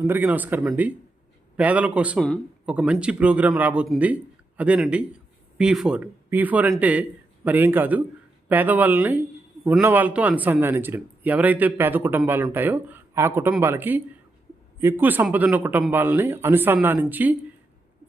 అందరికీ నమస్కారం అండి. పేదల కోసం ఒక మంచి ప్రోగ్రాం రాబోతుంది. అదేనండి పీ ఫోర్ పీ ఫోర్ అంటే మరి ఏం కాదు పేదవాళ్ళని ఉన్న వాళ్ళతో అనుసంధానించడం. ఎవరైతే పేద కుటుంబాలు ఉంటాయో ఆ కుటుంబాలకి ఎక్కువ సంపద ఉన్న కుటుంబాలని అనుసంధానించి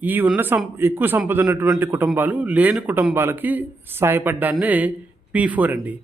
ఈ ఉన్న సం ఎక్కువ సంపద ఉన్నటువంటి కుటుంబాలు లేని కుటుంబాలకి సాయపడ్డాన్నే పీ ఫోర్ అండి.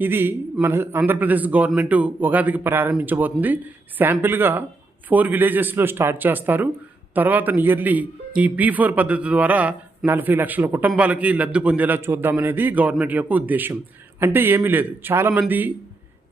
ఇది మన ఆంధ్రప్రదేశ్ గవర్నమెంట్ ఉగాదికి ప్రారంభించబోతుంది. శాంపిల్గా ఫోర్ విలేజెస్లో స్టార్ట్ చేస్తారు. తర్వాత నియర్లీ ఈ పీ ఫోర్ పద్ధతి ద్వారా నలభై లక్షల కుటుంబాలకి లబ్ధి పొందేలా చూద్దామనేది గవర్నమెంట్ యొక్క ఉద్దేశం. అంటే ఏమీ లేదు. చాలామంది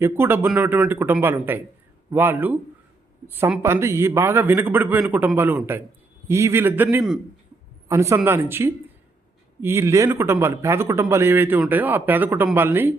ఎక్కువ డబ్బు ఉన్నటువంటి కుటుంబాలు ఉంటాయి. వాళ్ళు సంప అంటే ఈ బాగా వెనుకబడిపోయిన కుటుంబాలు ఉంటాయి. ఈ వీళ్ళిద్దరిని అనుసంధానించి ఈ లేని కుటుంబాలు పేద కుటుంబాలు ఏవైతే ఉంటాయో ఆ పేద కుటుంబాలని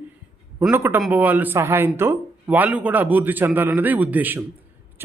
ఉన్న కుటుంబ వాళ్ళ సహాయంతో వాళ్ళు కూడా అభివృద్ధి చెందాలన్నదే ఉద్దేశం.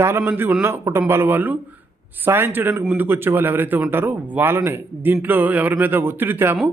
చాలామంది ఉన్న కుటుంబాల వాళ్ళు సాయం చేయడానికి ముందుకు వచ్చే వాళ్ళు ఎవరైతే ఉంటారో వాళ్ళనే. దీంట్లో ఎవరి మీద ఒత్తిడి తేమో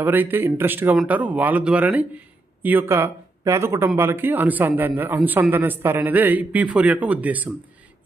ఎవరైతే ఇంట్రెస్ట్గా ఉంటారో వాళ్ళ ద్వారానే ఈ యొక్క పేద కుటుంబాలకి అనుసంధాన అనుసంధానిస్తారనేదే ఈ పీ ఫోర్ యొక్క ఉద్దేశం.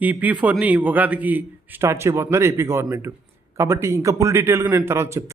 ఈ పీ ఫోర్ని ఉగాదికి స్టార్ట్ చేయబోతున్నారు ఏపీ గవర్నమెంట్. కాబట్టి ఇంకా ఫుల్ డీటెయిల్గా నేను తర్వాత చెప్తాను